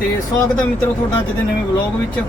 ਤੇ ਸਵਾਗਤ ਹੈ ਮਿੱਤਰੋ ਤੁਹਾਡਾ ਅੱਜ ਦੇ ਨਵੇਂ ਵਲੌਗ ਵਿੱਚ।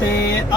ਤੇ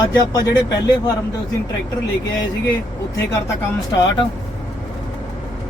ਅੱਜ ਆਪਾਂ ਜਿਹੜੇ ਪਹਿਲੇ ਫਾਰਮ ਤੇ ਅਸੀਂ ਟਰੈਕਟਰ ਲੈ ਕੇ ਆਏ ਸੀਗੇ, ਉੱਥੇ ਕਰਤਾ ਕੰਮ ਸਟਾਰਟ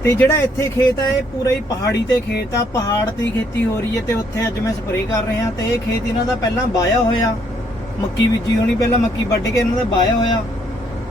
ਤੇ ਜਿਹੜਾ ਇੱਥੇ ਖੇਤ ਆ, ਇਹ ਪੂਰਾ ਹੀ ਪਹਾੜੀ ਤੇ ਖੇਤ ਆ, ਪਹਾੜ ਤੇ ਖੇਤੀ ਹੋ ਰਹੀ ਹੈ ਤੇ ਉੱਥੇ ਅੱਜ ਮੈਂ ਸਪਰੇਅ ਕਰ ਰਿਹਾ ਤੇ ਇਹ ਖੇਤ ਇਹਨਾਂ ਦਾ ਪਹਿਲਾਂ ਵਾਇਆ ਹੋਇਆ। ਮੱਕੀ ਬੀਜੀ ਹੋਣੀ ਪਹਿਲਾਂ ਮੱਕੀ ਵੱਢ ਕੇ ਇਹਨਾਂ ਦਾ ਵਾਇਆ ਹੋਇਆ।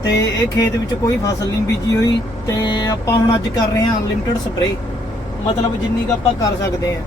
ਤੇ ਇਹ ਖੇਤ ਵਿੱਚ ਕੋਈ ਫਸਲ ਨਹੀਂ ਬੀਜੀ ਹੋਈ ਤੇ ਆਪਾਂ ਹੁਣ ਅੱਜ ਕਰ ਰਹੇ ਹਾਂ ਅਨਲਿਮਟਿਡ ਸਪਰੇਅ ਮਤਲਬ ਜਿੰਨੀ ਕੁ ਆਪਾਂ ਕਰ ਸਕਦੇ ਹਾਂ।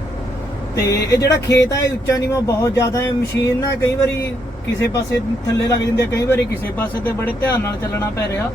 ਤੇ ਇਹ ਜਿਹੜਾ ਖੇਤ ਆ, ਇਹ ਉੱਚਾ ਨੀਵਾਂ ਬਹੁਤ ਜ਼ਿਆਦਾ ਹੈ। ਮਸ਼ੀਨ ਨਾ ਕਈ ਵਾਰੀ ਕਿਸੇ ਪਾਸੇ ਥੱਲੇ ਲੱਗ ਜਾਂਦੀ ਹੈ ਕਈ ਵਾਰੀ ਕਿਸੇ ਪਾਸੇ ਤੇ ਬੜੇ ਧਿਆਨ ਨਾਲ ਚੱਲਣਾ ਪੈ ਰਿਹਾ।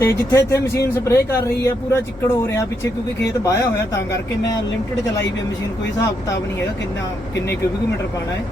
ਤੇ ਜਿੱਥੇ ਇੱਥੇ ਮਸ਼ੀਨ ਸਪਰੇਅ ਕਰ ਰਹੀ ਹੈ ਪੂਰਾ ਚਿੱਕੜ ਹੋ ਰਿਹਾ ਪਿੱਛੇ, ਕਿਉਂਕਿ ਖੇਤ ਵਾਇਆ ਹੋਇਆ, ਤਾਂ ਕਰਕੇ ਮੈਂ ਲਿਮਟਿਡ ਚਲਾਈ ਵੀ ਮਸ਼ੀਨ। ਕੋਈ ਹਿਸਾਬ ਕਿਤਾਬ ਨਹੀਂ ਹੈਗਾ ਕਿੰਨਾ, ਕਿੰਨੇ ਕਿਊਬਿਕ ਮੀਟਰ ਪਾਣਾ ਹੈ।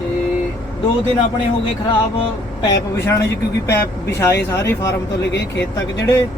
ਤੇ ਦੋ ਦਿਨ ਆਪਣੇ ਹੋ ਗਏ ਖਰਾਬ ਪੈਪ ਵਿਛਾਣੇ ਚ, ਕਿਉਂਕਿ ਪੈਪ ਵਿਛਾਏ ਸਾਰੇ ਫਾਰਮ ਤੋਂ ਲੈ ਕੇ ਖੇਤ ਤੱਕ। ਜਿਹੜੇ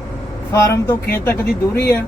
ਫਾਰਮ ਤੋਂ ਖੇਤ ਤੱਕ ਦੀ ਦੂਰੀ ਹੈ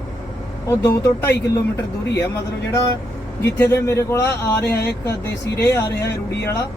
ਉਹ 2 ਤੋਂ 2.5 ਕਿਲੋਮੀਟਰ ਦੂਰੀ ਹੈ, ਮਤਲਬ ਜਿਹੜਾ ਜਿੱਥੇ ਦੇ ਮੇਰੇ ਕੋਲ ਆ ਰਿਹਾ ਹੈ, ਇੱਕ ਦੇਸੀ ਰੇ ਆ ਰਿਹਾ ਹੈ, ਰੂੜੀ ਵਾਲਾ,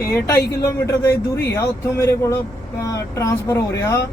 ਇਹ 2.5 ਕਿਲੋਮੀਟਰ ਦੀ ਦੂਰੀ ਆ, ਉੱਥੋਂ ਮੇਰੇ ਕੋਲ ਟਰਾਂਸਫਰ ਹੋ ਰਿਹਾ।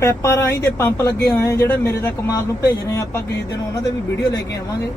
ਪੈਪਾਂ ਰਾਹੀਂ ਤੇ ਪੰਪ ਲੱਗੇ ਹੋਏ ਆ, ਜਿਹੜੇ ਮੇਰੇ ਦਾ ਕਮਾਲ ਨੂੰ ਭੇਜ ਰਹੇ ਆ, ਆਪਾਂ ਕਿਸੇ ਦਿਨ ਉਹਨਾਂ ਦੇ ਵੀ ਵੀਡੀਓ ਲੈ ਕੇ ਆਵਾਂਗੇ।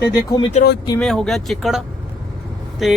ਤੇ ਦੇਖੋ ਮਿੱਤਰੋ, ਕਿਵੇਂ ਹੋ ਗਿਆ ਚਿੱਕੜ। ਤੇ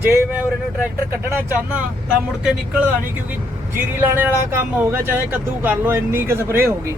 ਜੇ ਮੈਂ ਉਰੇ ਨੂੰ ਟਰੈਕਟਰ ਕੱਢਣਾ ਚਾਹਨਾ ਤਾਂ ਮੁੜ ਕੇ ਨਿਕਲਦਾ ਨਹੀਂ, ਕਿਉਂਕਿ ਜੀਰੀ ਲਾਣੇ ਵਾਲਾ ਕੰਮ ਹੋ ਗਿਆ, ਚਾਹੇ ਕੱਦੂ ਕਰ ਲੋ ਇੰਨੀ ਕੁ ਸਪਰੇਅ ਹੋ ਗਈ।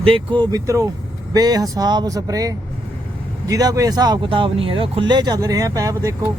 ਦੇਖੋ ਮਿੱਤਰੋ, ਬੇਹਿਸਾਬ ਸਪਰੇਅ ਜਿਹਦਾ ਕੋਈ ਹਿਸਾਬ ਕਿਤਾਬ ਨਹੀਂ ਹੈਗਾ ਖੁੱਲੇ ਚੱਲ ਰਹੇ ਆ ਪੈਪ ਦੇਖੋ,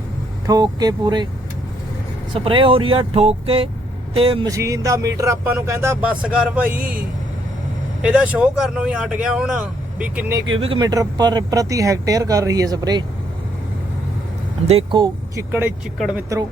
ਠੋਕ ਕੇ ਪੂਰੇ। ਸਪਰੇਅ ਹੋ ਰਹੀ ਆ, ਠੋਕ ਕੇ, ਤੇ ਮਸ਼ੀਨ ਦਾ ਮੀਟਰ ਆਪਾਂ ਨੂੰ ਕਹਿੰਦਾ, ਬੱਸ ਕਰ ਭਾਈ। ਇਹਦਾ ਸ਼ੋਅ ਕਰਨੋਂ ਵੀ ਹਟ ਗਿਆ ਹੁਣ, ਵੀ ਕਿੰਨੇ ਕਿਊਬਿਕ ਮੀਟਰ ਪਰ ਪ੍ਰਤੀ ਹੈਕਟੇਅਰ ਕਰ ਰਹੀ ਹੈ ਸਪਰੇਅ ਦੇਖੋ, ਚਿੱਕੜੇ ਚਿੱਕੜ ਮਿੱਤਰੋ।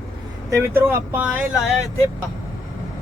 ਤੇ ਮਿੱਤਰੋ, ਆਪਾਂ ਇਹ ਲਾਇਆ ਇੱਥੇ,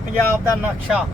ਪੰਜਾਬ ਦਾ ਨਕਸ਼ਾ।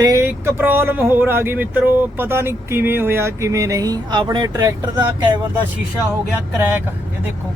ਤੇ ਇੱਕ ਪ੍ਰੋਬਲਮ ਹੋਰ ਆ ਗਈ ਮਿੱਤਰੋ, ਪਤਾ ਨਹੀਂ ਕਿਵੇਂ ਹੋਇਆ, ਕਿਵੇਂ ਨਹੀਂ। ਆਪਣੇ ਟਰੈਕਟਰ ਦਾ ਕੈਬਨ ਦਾ ਸ਼ੀਸ਼ਾ ਹੋ ਗਿਆ ਕਰੈਕ ਇਹ ਦੇਖੋ।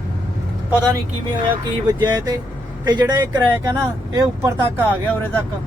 ਪਤਾ ਨਹੀਂ ਕਿਵੇਂ ਹੋਇਆ, ਕੀ ਵੱਜਿਆ ਤੇ। ਤੇ ਜਿਹੜਾ ਇਹ ਕਰੈਕ ਹੈ ਨਾ, ਇਹ ਉੱਪਰ ਤੱਕ ਆ ਗਿਆ ਉਰੇ ਤੱਕ।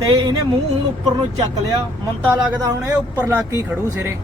ਤੇ ਇਹਨੇ ਮੂੰਹ ਹੁਣ ਉੱਪਰ ਨੂੰ ਚੱਕ ਲਿਆ। ਮੰਤਾ ਲੱਗਦਾ ਹੁਣ ਇਹ ਉੱਪਰ ਲੱਗ ਕੇ ਖੜੂ ਸਿਰੇ।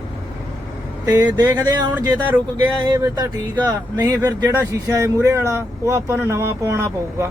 ਤੇ ਦੇਖਦੇ ਆ ਹੁਣ ਜੇ ਤਾਂ ਰੁਕ ਗਿਆ ਇਹ, ਫਿਰ ਤਾਂ ਠੀਕ ਆ। ਨਹੀਂ ਫਿਰ ਜਿਹੜਾ ਸ਼ੀਸ਼ਾ ਹੈ ਮੂਰੇ ਵਾਲਾ, ਉਹ ਆਪਾਂ ਨੂੰ ਨਵਾਂ ਪਾਉਣਾ ਪਊਗਾ।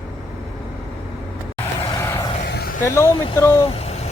ਤੇ ਲੋ ਮਿੱਤਰੋ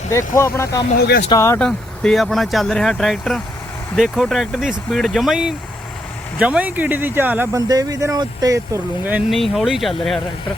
ਦੇਖੋ ਆਪਣਾ ਕੰਮ ਹੋ ਗਿਆ ਸਟਾਰਟ ਤੇ ਆਪਣਾ ਚੱਲ ਰਿਹਾ ਟਰੈਕਟਰ। ਦੇਖੋ ਟਰੈਕਟਰ ਦੀ ਸਪੀਡ ਜਮਾ ਹੀ ਜਮਾ ਹੀ ਕੀੜੀ ਦੀ ਝਾਲ ਆ, ਬੰਦੇ ਵੀ ਇਹਦੇ ਨਾਲ ਤੇ ਤੁਰ ਲੂਗੇ, ਇੰਨੀ ਹੌਲੀ ਚੱਲ ਰਿਹਾ ਟਰੈਕਟਰ।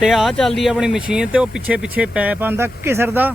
ਤੇ ਆ ਚੱਲਦੀ ਆਪਣੀ ਮਸ਼ੀਨ ਤੇ, ਉਹ ਪਿੱਛੇ ਪਿੱਛੇ ਪੈਪ ਆਂਦਾ ਘਿਸਰਦਾ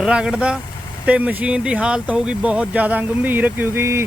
ਰਗੜਦਾ ਤੇ ਮਸ਼ੀਨ ਦੀ ਹਾਲਤ ਹੋ ਗਈ ਬਹੁਤ ਜ਼ਿਆਦਾ ਗੰਭੀਰ, ਕਿਉਂਕਿ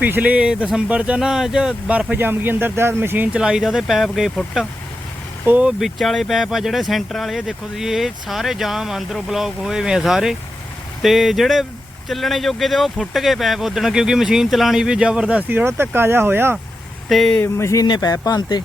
ਪਿਛਲੇ ਦਸੰਬਰ ਚ ਨਾ ਇਹ ਬਰਫ਼ ਜੰਮ ਗਈ ਅੰਦਰ, ਤੇ ਮਸ਼ੀਨ ਚਲਾਈ ਦਾ, ਉਹਦੇ ਪੈਪ ਗਏ ਫੁੱਟ। ਉਹ ਵਿੱਚ ਵਾਲੇ ਪੈਪ ਆ ਜਿਹੜੇ ਸੈਂਟਰ ਵਾਲੇ, ਇਹ ਦੇਖੋ ਤੁਸੀਂ, ਇਹ ਸਾਰੇ ਜਾਮ ਅੰਦਰੋਂ ਬਲੌਕ ਹੋਏ ਹੋਏ ਆ ਸਾਰੇ। ਤੇ ਜਿਹੜੇ ਚੱਲਣੇ ਜੋਗੇ ਤੇ ਉਹ ਫੁੱਟ ਗਏ ਪੈਪ ਉਦਣ ਕਿਉਂਕਿ ਮਸ਼ੀਨ ਚਲਾਣੀ ਵੀ ਜ਼ਬਰਦਸਤੀ ਥੋੜਾ ਧੱਕਾ ਜਾ ਹੋਇਆ, ਤੇ ਮਸ਼ੀਨ ਨੇ ਪੈਪ ਭੰਨਤੇ।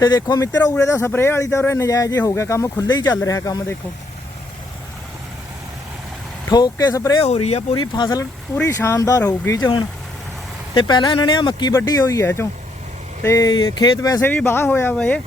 ਤੇ ਦੇਖੋ ਮਿੱਤਰ, ਉਰੇ ਦਾ ਸਪਰੇਅ ਵਾਲੀ ਤਾਂ ਉਰੇ ਨਜਾਇਜ਼ ਹੀ ਹੋ ਗਿਆ, ਕੰਮ ਖੁੱਲੇ ਹੀ ਚੱਲ ਰਿਹਾ ਕੰਮ, ਦੇਖੋ। ਠੋਕ ਕੇ ਸਪਰੇਅ ਹੋ ਰਹੀ ਆ, ਪੂਰੀ ਫਸਲ ਪੂਰੀ ਸ਼ਾਨਦਾਰ ਹੋਊਗੀ ਚ ਹੁਣ। ਤੇ ਪਹਿਲਾਂ ਇਹਨਾਂ ਨੇ ਆ ਮੱਕੀ ਵੱਢੀ ਹੋਈ ਐ ਚੋਂ। ਤੇ ਖੇਤ ਵੈਸੇ ਵੀ ਬਾਹ ਹੋਇਆ ਵਾ ਇਹ।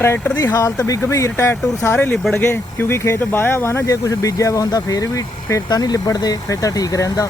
ਟਰੈਕਟਰ ਦੀ ਹਾਲਤ ਵੀ ਗੰਭੀਰ, ਟਾਇਰ ਟੂਰ ਸਾਰੇ ਲਿਬੜ ਗਏ, ਕਿਉਂਕਿ ਖੇਤ ਬਾਇਆ ਵਾ ਨਾ, ਜੇ ਕੁਝ ਬੀਜਿਆ ਵਾ ਹੁੰਦਾ ਫੇਰ ਵੀ, ਫੇਰ ਤਾਂ ਨਹੀਂ ਲਿਬੜਦੇ, ਫੇਰ ਤਾਂ ਠੀਕ ਰਹਿੰਦਾ।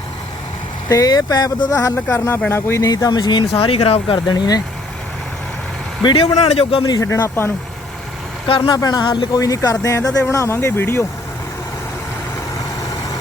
ਤੇ ਇਹ ਪੈਪ ਦਾ ਤਾਂ ਹੱਲ ਕਰਨਾ ਪੈਣਾ ਕੋਈ, ਨਹੀਂ ਤਾਂ ਮਸ਼ੀਨ ਸਾਰੀ ਖਰਾਬ ਕਰ ਦੇਣੀ ਨੇ। ਵੀਡੀਓ ਬਣਾਉਣ ਜੋਗਾ ਵੀ ਨਹੀਂ ਛੱਡਣਾ ਆਪਾਂ ਨੂੰ। ਕਰਨਾ ਪੈਣਾ ਹੱਲ, ਕੋਈ ਨਹੀਂ ਕਰਦੇ ਆਂ ਇਹਦਾ ਤੇ ਬਣਾਵਾਂਗੇ ਵੀਡੀਓ।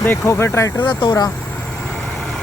ਦੇਖੋ ਫਿਰ ਟਰੈਕਟਰ ਦਾ ਤੋਰਾ।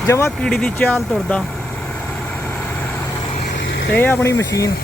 ਜਮਾ ਕੀੜੀ ਦੀ ਚਾਲ ਤੁਰਦਾ। ਤੇ ਇਹ ਆਪਣੀ ਮਸ਼ੀਨ।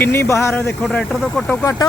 ਕਿੰਨੀ ਬਾਹਰ ਹੈ ਦੇਖੋ, ਟਰੈਕਟਰ ਤੋਂ ਘੱਟੋ ਘੱਟ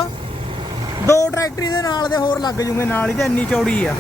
ਦੋ ਟਰੈਕਟਰੀ ਦੇ ਨਾਲ ਦੇ ਹੋਰ ਲੱਗ ਜੂਗੇ, ਨਾਲ ਹੀ ਤੇ ਇੰਨੀ ਚੌੜੀ ਆ।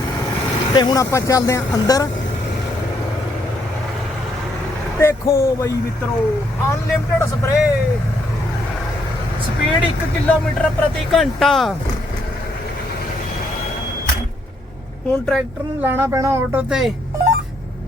ਤੇ ਹੁਣ ਆਪਾਂ ਚੱਲਦੇ ਆਂ ਅੰਦਰ। ਦੇਖੋ ਬਈ ਮਿੱਤਰੋ ਅਨਲਿਮਟਿਡ ਸਪਰੇ ਸਪੀਡ 1 ਕਿਲੋਮੀਟਰ ਪ੍ਰਤੀ ਘੰਟਾ। ਹੁਣ ਟਰੈਕਟਰ ਨੂੰ ਲਾਣਾ ਪੈਣਾ ਆਟੋ ਤੇ,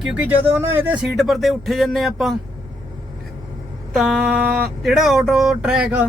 ਕਿਉਂਕਿ ਜਦੋਂ ਨਾ ਇਹਦੇ ਸੀਟ ਪਰ ਤੇ ਉੱਠ ਜੰਨੇ ਆਪਾਂ ਤਾਂ ਜਿਹੜਾ ਆਟੋ ਟਰੈਕ ਆ,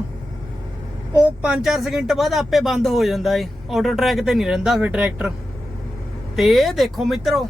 ਉਹ 5-4 ਸਕਿੰਟ ਬਾਅਦ ਆਪੇ ਬੰਦ ਹੋ ਜਾਂਦਾ ਏ। ਆਟੋ ਟਰੈਕ ਤੇ ਨਹੀਂ ਰਹਿੰਦਾ ਫਿਰ ਟਰੈਕਟਰ ਤੇ ਇਹ ਦੇਖੋ ਮਿੱਤਰੋ,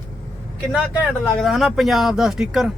ਕਿੰਨਾ ਘੈਂਟ ਲੱਗਦਾ ਹਨਾ ਪੰਜਾਬ ਦਾ ਸਟicker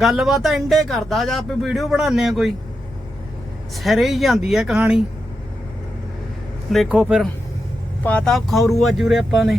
ਗੱਲਬਾਤ ਇੰਡੇ ਕਰਦਾ ਜਾਂ ਆਪੇ ਵੀਡੀਓ ਬਣਾਉਂਦੇ ਆ ਕੋਈ। ਸਿਰੇ ਹੀ ਜਾਂਦੀ ਹੈ ਕਹਾਣੀ। ਦੇਖੋ ਫਿਰ, ਪਾਤਾ ਖੌਰੂ ਅਜੂਰੇ ਆਪਾਂ ਨੇ।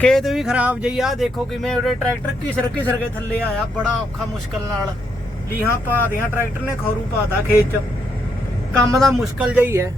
ਖੇਤ ਵੀ ਖਰਾਬ ਜਈ ਆ, ਦੇਖੋ ਕਿਵੇਂ ਉਹਦੇ ਟਰੈਕਟਰ ਘਿਸਰ ਘਿਸਰ ਕੇ ਥੱਲੇ ਆਇਆ, ਬੜਾ ਔਖਾ ਮੁਸ਼ਕਲ ਨਾਲ। ਲੀਹਾਂ ਪਾ ਦੀਆਂ, ਟਰੈਕਟਰ ਨੇ ਖੌਰੂ ਪਾਤਾ ਖੇਤ ਚ। ਕੰਮ ਦਾ ਮੁਸ਼ਕਲ ਜਈ ਹੈ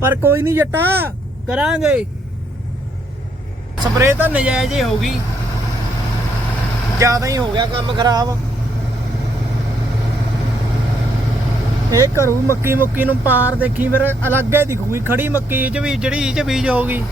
ਪਰ ਕੋਈ ਨਹੀਂ ਜੱਟਾ, ਕਰਾਂਗੇ। ਸਪਰੇਅ ਤਾਂ ਨਜਾਇਜ਼ ਹੀ ਹੋ ਗਈ। ਜ਼ਿਆਦਾ ਹੀ ਹੋ ਗਿਆ ਕੰਮ ਖਰਾਬ। ਇਹ ਘਰੂ ਮੱਕੀ ਮੁੱਕੀ ਨੂੰ ਪਾਰ ਦੇਖੀ, ਫਿਰ ਅਲੱਗ ਹੀ ਦਿਖੂਗੀ। ਖੜੀ ਮੱਕੀ ਚ ਵੀ, ਜਿਹੜੀ ਚ ਬੀਜ ਹੋਊਗੀ।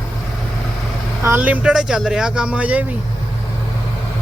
ਅਨਲਿਮਟਿਡ ਚੱਲ ਰਿਹਾ ਕੰਮ ਹਜੇ ਵੀ।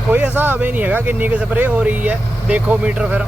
ਕੋਈ ਹਿਸਾਬ ਹੀ ਨਹੀਂ ਹੈਗਾ ਕਿੰਨੀ ਕੁ ਸਪਰੇਅ ਹੋ ਰਹੀ ਹੈ। ਦੇਖੋ ਮੀਟਰ ਫਿਰ।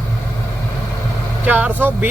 420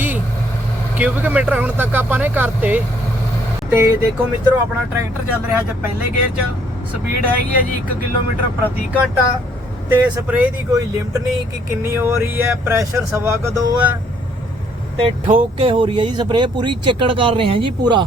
ਕਿਊਬਿਕ ਮੀਟਰ ਹੁਣ ਤੱਕ ਆਪਾਂ ਨੇ ਕਰਤੇ। ਤੇ ਦੇਖੋ ਮਿੱਤਰੋ, ਆਪਣਾ ਟਰੈਕਟਰ ਚੱਲ ਰਿਹਾ ਅੱਜ ਪਹਿਲੇ ਗੇਅਰ 'ਚ। ਸਪੀਡ ਹੈਗੀ ਹੈ ਜੀ 1 ਕਿਲੋਮੀਟਰ ਪ੍ਰਤੀ ਘੰਟਾ। ਤੇ ਸਪਰੇਅ ਦੀ ਕੋਈ ਲਿਮਟ ਨਹੀਂ ਕਿ ਕਿੰਨੀ ਹੋ ਰਹੀ ਹੈ, ਪ੍ਰੈਸ਼ਰ ਸਵਾ ਕਦੋਂ ਹੈ। ਤੇ ਠੋਕ ਕੇ ਹੋ ਰਹੀ ਹੈ ਜੀ ਸਪਰੇਅ, ਪੂਰੀ ਚਿੱਕੜ ਕਰ ਰਹੇ ਹਾਂ ਜੀ ਪੂਰਾ।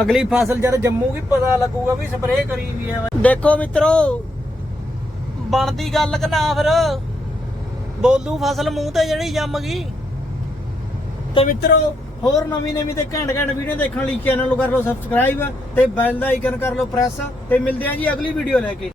ਅਗਲੀ ਫਸਲ ਜਦ ਜੰਮੂ ਜੰਮੂਗੀ ਪਤਾ ਲੱਗੂਗਾ ਵੀ ਸਪਰੇਅ ਕਰੀ ਵੀ ਹੈ। ਦੇਖੋ ਮਿੱਤਰੋ, ਬਣਦੀ ਗੱਲ ਕਿ ਨਾ ਫਿਰ? ਬੋਲੂ ਫਸਲ ਮੂੰਹ ਤੇ ਜਿਹੜੀ ਜੰਮ ਗਈ। ਤੇ ਮਿੱਤਰੋ, ਹੋਰ ਨਵੀਂ ਨਵੀਂ ਤੇ ਘੈਂਟ ਘੈਂਟ ਵੀਡੀਓ ਦੇਖਣ ਲਈ ਚੈਨਲ ਨੂੰ ਕਰ ਲਓ ਸਬਸਕ੍ਰਾਈਬ ਤੇ ਬੈਲ ਦਾ ਆਈਕਨ ਕਰ ਲਓ ਪ੍ਰੈਸ ਤੇ ਮਿਲਦੇ ਹਾਂ ਜੀ ਅਗਲੀ ਵੀਡੀਓ ਲੈ ਕੇ।